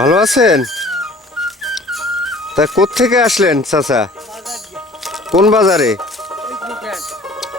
ভালো আছেন? তা কোত্থেকে আসলেন চাচা? কোন বাজারে?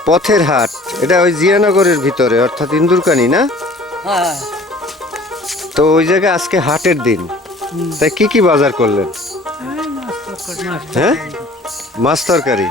পথের হাট। এটা ওই জিয়ানগরের ভিতরে অর্থাৎ ইন্দুরকানি না? হ্যাঁ। তো ওই জায়গায় আজকে হাটের দিন। তাই কি কি বাজার করলেন? হ্যাঁ? মাছ তরকারি?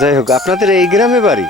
যাই হোক আপনাদের এই গ্রামে বাড়ি?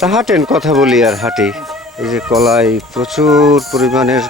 তা হাটেন কথা বলি আর হাঁটি। এই যে কলাই প্রচুর পরিমাণের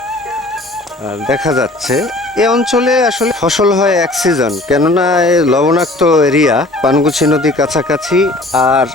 দেখা যাচ্ছে। এ অঞ্চলে আসলে ফসল হয় এক সিজন কেননা লবণাক্ত এরিয়া পানগুছি নদী কাছাকাছি, আর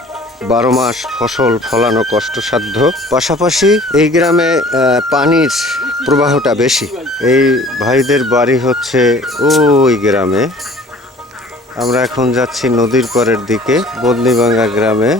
বারো মাস ফসল ফলানো কষ্টসাধ্য। পাশাপাশি এই গ্রামে পানির প্রবাহটা বেশি। এই ভাইদের বাড়ি হচ্ছে ওই গ্রামে। আমরা এখন যাচ্ছি নদীর পরের দিকে বদনিভাঙ্গা গ্রামে।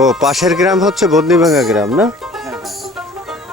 ও, পাশের গ্রাম হচ্ছে বদনিভাঙ্গা গ্রাম, না?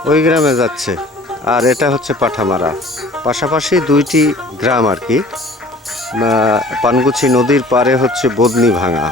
ওই গ্রামে যাচ্ছে। আর এটা হচ্ছে পাঠামারা। পাশাপাশি দুইটি গ্রাম আর কি। পানগুছি নদীর পারে হচ্ছে বদনি ভাঙা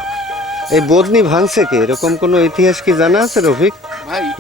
এই বদনি ভাঙছে কি? এরকম কোনো ইতিহাস কি জানা আছে, রফিক?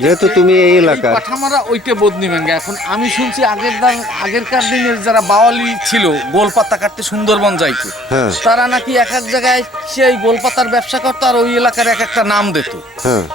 যেহেতু তুমি এই এলাকার। পাঠামারা ওইটা বদনি ভাঙ্গা এখন আমি শুনছি আগের দান আগেরকার দিনের যারা বাওয়ালি ছিল গোলপাতা কাটতে সুন্দরবন যাইতো হ্যাঁ। তারা নাকি এক এক জায়গায় সেই গোলপাতার ব্যবসা করতো আর ওই এলাকার এক একটা নাম দিত। হ্যাঁ।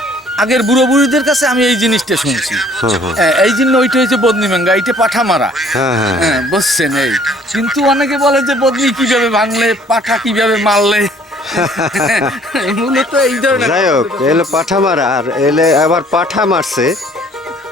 আগের বুড়ো বুড়িদের কাছে আমি এই জিনিসটা শুনছি। হ্যাঁ, এই জন্য ওইটা হচ্ছে বদনি ভাঙ্গা এইটা পাঠামারা। হ্যাঁ বুঝছেন এই। কিন্তু অনেকে বলে যে বদনি কীভাবে ভাঙলে পাঠা কীভাবে মারলে? মূলত এই ধরনের যাই হোক এলো পাঠা মারা আর এলে আবার পাঠা মারছে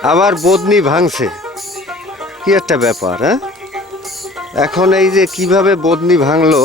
আবার বদনি ভাঙছে। কি একটা ব্যাপার হ্যাঁ? এখন এই যে কীভাবে বদনি ভাঙলো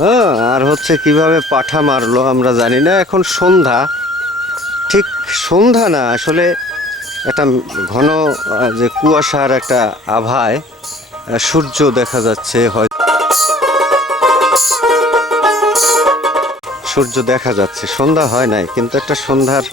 হ্যাঁ? আর হচ্ছে কীভাবে পাঠা মারলো আমরা জানি না এখন সন্ধ্যা। ঠিক সন্ধ্যা না আসলে একটা ঘন যে কুয়াশার একটা আভায় সূর্য দেখা যাচ্ছে হয় সূর্য দেখা যাচ্ছে। সন্ধ্যা হয় নাই কিন্তু একটা সন্ধ্যার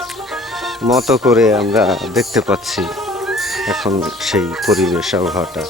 মতো করে আমরা দেখতে পাচ্ছি এখন সেই পরিবেশ আবহাওয়াটা।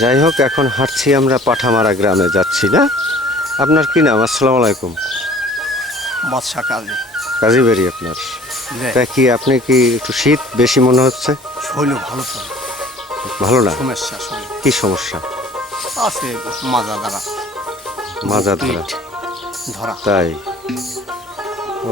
যাই হোক এখন হাঁটছি আমরা পাঠামারা গ্রামে যাচ্ছি না? আপনার কি নাম? আসসালামু আলাইকুম। বাদশা কাজে। কাজী বাড়ি আপনার? তা কি আপনি কি একটু শীত বেশি মনে হচ্ছে? ভালো ভালো না? সমস্যা কি সমস্যা? আছে মাজা দ্বারা মাজা ধরা ধরা তাই?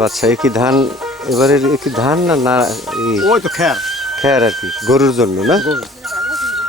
আচ্ছা এ কি ধান? এবারে এ কি ধান না না ওই তো খেয়ার খেয়ার আর কি গরুর জন্য না?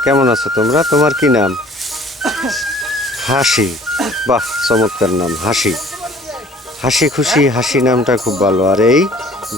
কেমন আছো তোমরা? তোমার কি নাম? হাসি। বাহ চমৎকার নাম হাসি। হাসি খুশি হাসি নামটা খুব ভালো। আর এই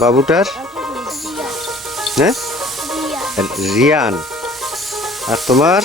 বাবুটার? হ্যাঁ রিয়ান। আর তোমার?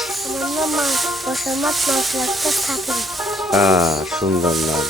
সুন্দর নাম।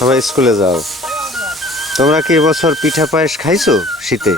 সবাই স্কুলে যাও। তোমরা কি এবছর পিঠা পায়েস খাইছো শীতে?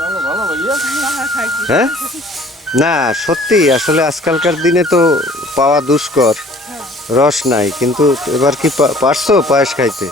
হ্যাঁ? না সত্যি আসলে আজকালকার দিনে তো পাওয়া দুষ্কর রস নাই কিন্তু এবার কি পারছ পায়েস খাইতে?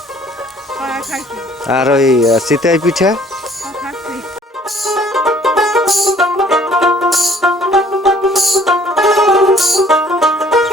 আর ওই চিতাই পিঠা?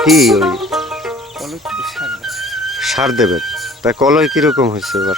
কি ওই? সার দেবেন তা কলই কীরকম হয়েছে এবার?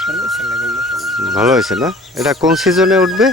ভালো হয়েছে না? এটা কোন সিজনে উঠবে?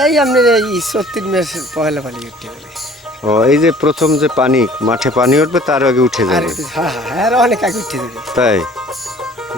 এই আপনি এই সত্তর মাস পয়লা পালি উঠতে গেলে ও এই যে প্রথম যে পানি মাঠে পানি উঠবে তার আগে উঠে যাবে। হ্যাঁ হ্যাঁ আর অনেক আগে উঠে যাবে। তাই?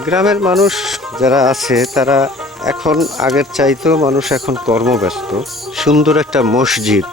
গ্রামের মানুষ যারা আছে তারা এখন আগের চাইতেও মানুষ এখন কর্মব্যস্ত। সুন্দর একটা মসজিদ।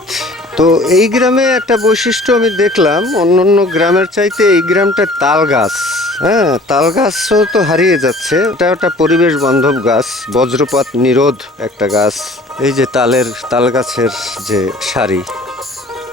তো এই গ্রামে একটা বৈশিষ্ট্য আমি দেখলাম, অন্য অন্য গ্রামের চাইতে এই গ্রামটা তাল গাছ। হ্যাঁ তাল গাছও তো হারিয়ে যাচ্ছে। এটা একটা পরিবেশ বান্ধব গাছ, বজ্রপাত নিরোধ একটা গাছ। এই যে তালের, তাল গাছের যে সারি,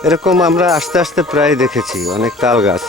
এরকম আমরা আস্তে আস্তে প্রায় দেখেছি অনেক তাল গাছ।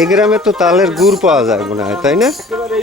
এই গ্রামে তো তালের গুড় পাওয়া যায় মনে হয়, তাই না?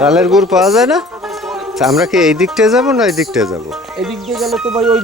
তালের গুড় পাওয়া যায় না? তা আমরা কি এই দিকটায় যাব না এই দিকটায় যাব? এদিক দিয়ে গেলে তো ভাই ওই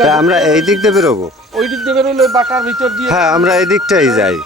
তা আমরা এই দিক দিয়ে বেরোবো। ওই দিক দিয়ে বেরোলে বাটার ভিতর দিয়ে হ্যাঁ আমরা এই দিকটাই যাই।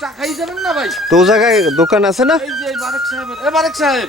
যাবেন না ভাই। তো ও জায়গায় দোকান আছে না? এই যে এই বারেক সাহেবের এ বারেক সাহেব।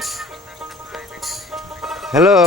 হ্যালো?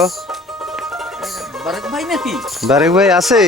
বারেক ভাই নাকি? বারেক ভাই আছে?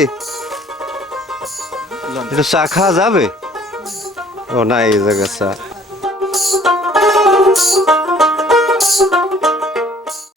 একটু চা খাওয়া যাবে? ও না এই জায়গা চা।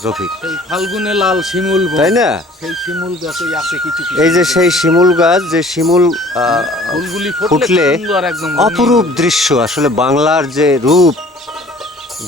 রফিক। ফাল্গুনে লাল শিমুল তাই না? সেই শিমুল গাছে আছে কিছু কিছু এই যে সেই শিমুল গাছ যে শিমুল ফুলগুলি ফুটলে অপরূপ দৃশ্য। আসলে বাংলার যে রূপ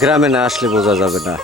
গ্রামে না আসলে বোঝা যাবে না।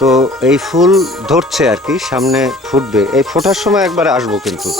তো এই ফুল ধরছে আর কি সামনে ফুটবে। এই ফোটার সময় একবার আসব কিন্তু।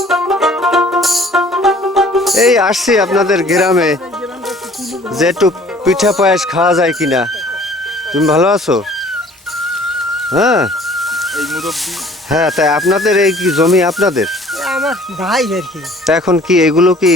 এই আসছি আপনাদের গ্রামে। যে একটু পিঠা পায়েস খাওয়া যায় কিনা। তুমি ভালো আছো? হ্যাঁ। হ্যাঁ তাই আপনাদের এই কি জমি আপনাদের? আমার ভাই আর কি। এখন কি এগুলো কি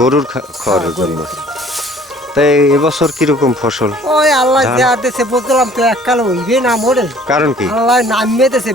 গরুর খাওয়ার জন্য? তাই এবছর কীরকম ফসল? ওই আল্লাহ। যা দেশে বুঝলাম তো এককাল হইবে না মোরে। কারণ কি? আল্লাহ নামিয়ে দেশে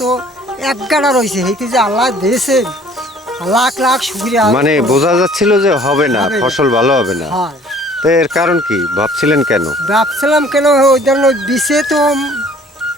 তো এক গাড়া রয়েছে সেইতে যে আল্লাহ দেশে লাখ লাখ শুক্রিয়া। মানে বোঝা যাচ্ছিল যে হবে না ফসল ভালো হবে না। তো এর কারণ কি? ভাবছিলেন কেন? ভাবছিলাম কেন ওই ওই বিষে তো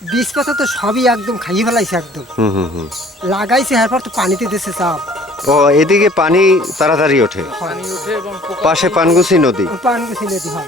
বিষ পাতা তো সবই একদম খাইয়ে ফেলাইছে একদম। হুম হুম হুম। লাগাইছে এরপর তো পানিতে দেশে চাপ ও এদিকে পানি তাড়াতাড়ি ওঠে। পানি ওঠে এবং পোকা পাশে পানগুসি নদী। পান গেছে নদী হয়।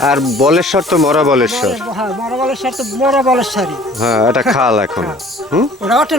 আর বলেশ্বর তো মরা বলেশ্বর। মরা- হ্যাঁ মরা বলেশ্বর তো মরা বলেশ্বরী হ্যাঁ এটা খাল এখন।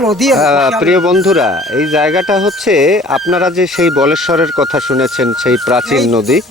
নদী প্রিয় বন্ধুরা এই জায়গাটা হচ্ছে আপনারা যে সেই বলেশ্বরের কথা শুনেছেন সেই প্রাচীন নদী।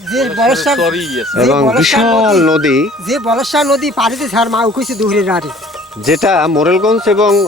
এবং বিশাল নদী- যে বলেশ্বর নদী পাড়িতে ছাড় মা উঠেছে দূরে রাড়ি যেটা মোরেলগঞ্জ এবং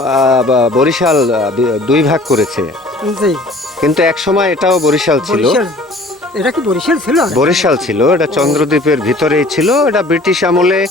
বরিশাল দুই ভাগ করেছে। জি। কিন্তু এক সময় এটাও বরিশাল ছিল। বরিশাল। এটা কি বরিশাল ছিল? বরিশাল ছিল। এটা চন্দ্রদ্বীপের ভিতরেই ছিল। এটা ব্রিটিশ আমলে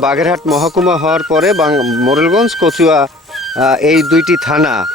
বাগেরহাট মহকুমা হওয়ার পরে বাং- মোরেলগঞ্জ কচুয়া এই দুইটি থানা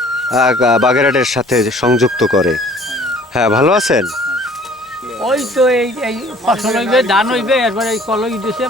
বাগেরহাটের সাথে সংযুক্ত করে। হ্যাঁ ভালো আছেন? ওই তো এই এই ফসল হইবে ধান হইবে এরপর এই কলই দিছে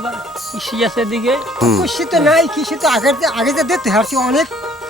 দিকে। কৃষি তো নাই কৃষি তো আগে আগে যে দেখতে হারছি অনেক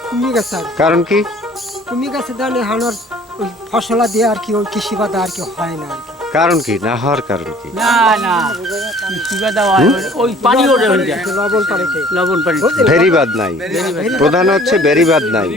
কমে গেছে আর। কারণ কি? কমে গেছে দেন হানোর ওই ফসলা দিয়ে আর কি ওই কৃষি বাদা আর কি হয় না আর কি। কারণ কি? না হওয়ার কারণ কি? না না। কৃষি বাদা ওই পানি ওঠে যায়। লবণ পানিতে। লবণ পানি ভেরিবাদ নাই। প্রধান হচ্ছে বেরিবাদ নাই।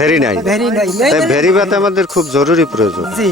ভেরি নাই। ভেরি নাই। ভেরিবাদ আমাদের খুব জরুরি প্রয়োজন। জি।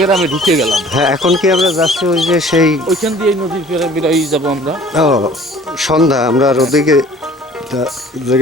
গ্রামে ঢুকে গেলাম। হ্যাঁ এখন কি আমরা যাচ্ছি ওই যে সেই ওইখান দিয়ে নদীর পেরে বেরোই যাব আমরা। ও সন্ধ্যা আমরা আর ওদিকে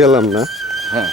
গেলাম না। হ্যাঁ।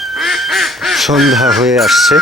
সন্ধ্যা হয়ে আসছে।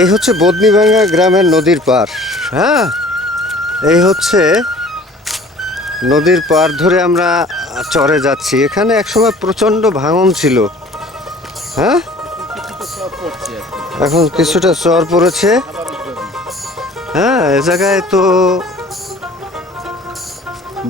এই হচ্ছে বদনিভাঙ্গা গ্রামের নদীর পার হ্যাঁ? এই হচ্ছে নদীর পার ধরে আমরা চরে যাচ্ছি। এখানে একসময় প্রচণ্ড ভাঙন ছিল। হ্যাঁ? এখন কিছুটা চর পড়েছে। হ্যাঁ এ জায়গায় তো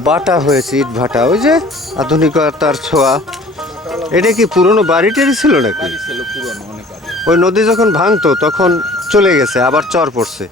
বাটা হয়েছে, ইট ভাটা। ওই যে আধুনিকতার ছোঁয়া। এটা কি পুরনো বাড়িটারই ছিল নাকি? ছিল পুরনো, অনেক ওই নদী যখন ভাঙতো তখন চলে গেছে আবার চর পড়ছে।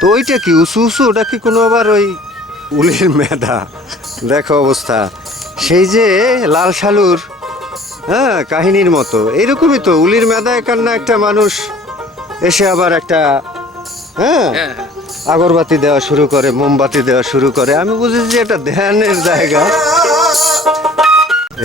তো ওইটা কি উঁচু উঁচু ওটা কি কোনো আবার ওই উলির মেধা? দেখো অবস্থা। সেই যে লাল সালুর হ্যাঁ কাহিনীর মতো। এইরকমই তো উলির মেধায় কান্না একটা মানুষ এসে আবার একটা হ্যাঁ হ্যাঁ। আগরবাতি দেওয়া শুরু করে মোমবাতি দেওয়া শুরু করে। আমি বুঝেছি যে এটা ধ্যানের জায়গা।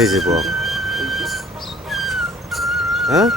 এই যে বল। হ্যাঁ?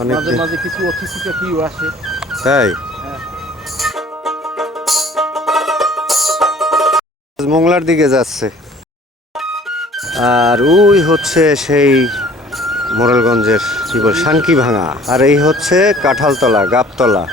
অনেক মাঝে মাঝে কিছু পাখিও আসে। তাই? মোংলার দিকে যাচ্ছে। আর ওই হচ্ছে সেই মোরেলগঞ্জের কি বল শানকি ভাঙা। আর এই হচ্ছে কাঁঠালতলা গাবতলা।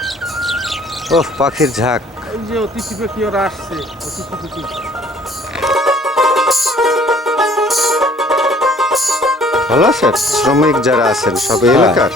ওহ পাখির ঝাঁক। যে অতিথি আসছে অতিথি ভালো আছেন? শ্রমিক যারা আছেন সব এলাকার?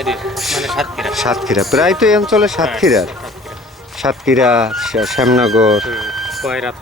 বাইরে মানে সাতক্ষীরা। সাতক্ষীরা প্রায় তো এই অঞ্চলে সাতক্ষীরা। সাতক্ষীরা। শ্যামনগর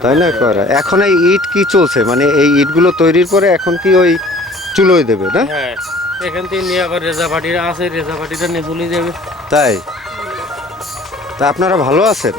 তাই না করা এখন এই ইট কি চলছে? মানে এই ইটগুলো তৈরির পরে এখন কি ওই চুলোয় দেবে না? হ্যাঁ এখান থেকে নিয়ে আবার রেজাভাটিরা আছে রেজা পাটিটা নিয়ে চলে যাবে তাই? তা আপনারা ভালো আছেন?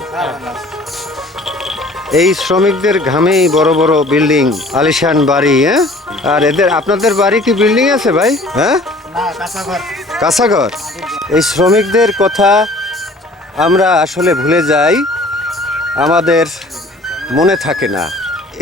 এই শ্রমিকদের ঘামেই বড় বড় বিল্ডিং আলিশান বাড়ি হ্যাঁ? আর এদের আপনাদের বাড়ি কি বিল্ডিং আছে ভাই? হ্যাঁ? কাঁচাঘর এই শ্রমিকদের কথা আমরা আসলে ভুলে যাই, আমাদের মনে থাকে না।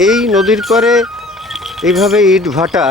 এই নদীর পরে এইভাবে ইট ভাটা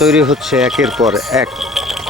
তৈরি হচ্ছে একের পর এক।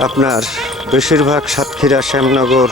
আপনার বেশিরভাগ সাতক্ষীরা, শ্যামনগর,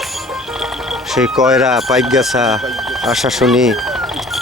সেই কয়রা, পাইকগাছা, আশাশুনি,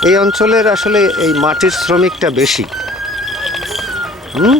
এই অঞ্চলের আসলে এই মাটির শ্রমিকটা বেশি। হুম?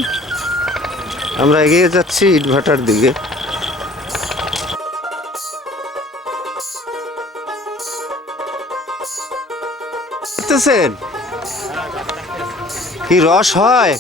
আমরা এগিয়ে যাচ্ছি ইটভাটার দিকে। কি রস হয়?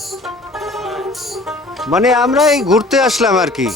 মানে আমরা এই ঘুরতে আসলাম আর কি।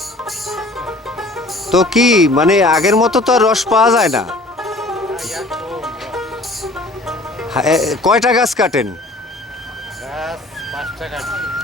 তো কি মানে আগের মতো তো আর রস পাওয়া যায় না। হ্যাঁ, কয়টা গাছ কাটেন?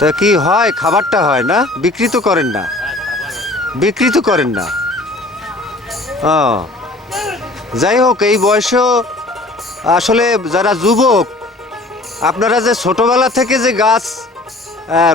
তা কি হয়? খাবারটা হয় না? বিক্রি তো করেন না। বিক্রি তো করেন না। ও। যাই হোক, এই বয়সেও আসলে যারা যুবক, আপনারা যে ছোটবেলা থেকে যে গাছ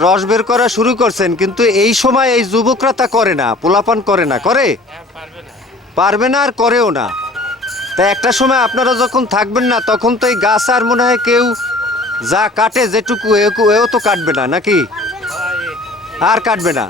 রস বের করা শুরু করছেন, কিন্তু এই সময় এই যুবকরা তা করে না, পোলাপান করে না। করে? পারবে না আর করেও না। তা একটা সময় আপনারা যখন থাকবেন না, তখন তো এই গাছ আর মনে হয় কেউ যা কাটে যেটুকু এও- তো কাটবে না নাকি? আর কাটবে না?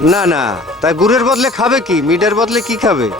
না না। তা গুড়ের বদলে খাবে কি? মিডের বদলে কি খাবে?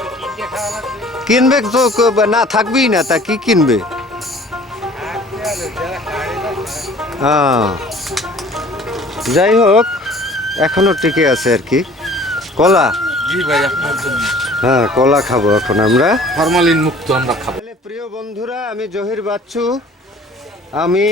কিনবে তো না থাকবেই না তা কি কিনবে? হ্যাঁ। যাই হোক এখনও টিকে আছে আর কি। কলা? জি ভাই আপনার জন্য। হ্যাঁ কলা খাব এখন আমরা। ফরমালিন মুক্ত আমরা খাব। বন্ধুরা, আমি জহির বাচ্চু। আমি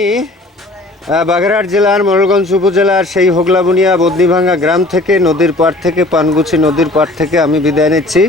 বাগেরহাট জেলার মোরলগঞ্জ উপজেলার সেই হোগলাবুনিয়া বদনিভাঙ্গা গ্রাম থেকে, নদীর পাড় থেকে পানগুছি নদীর পাড় থেকে আমি বিদায় নিচ্ছি।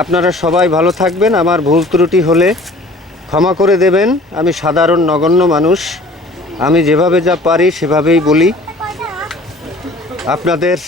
আপনারা সবাই ভালো থাকবেন। আমার ভুল ত্রুটি হলে ক্ষমা করে দেবেন। আমি সাধারণ নগণ্য মানুষ। আমি যেভাবে যা পারি সেভাবেই বলি। আপনাদের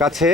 কাছে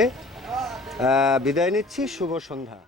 বিদায় নিচ্ছি। শুভ সন্ধ্যা।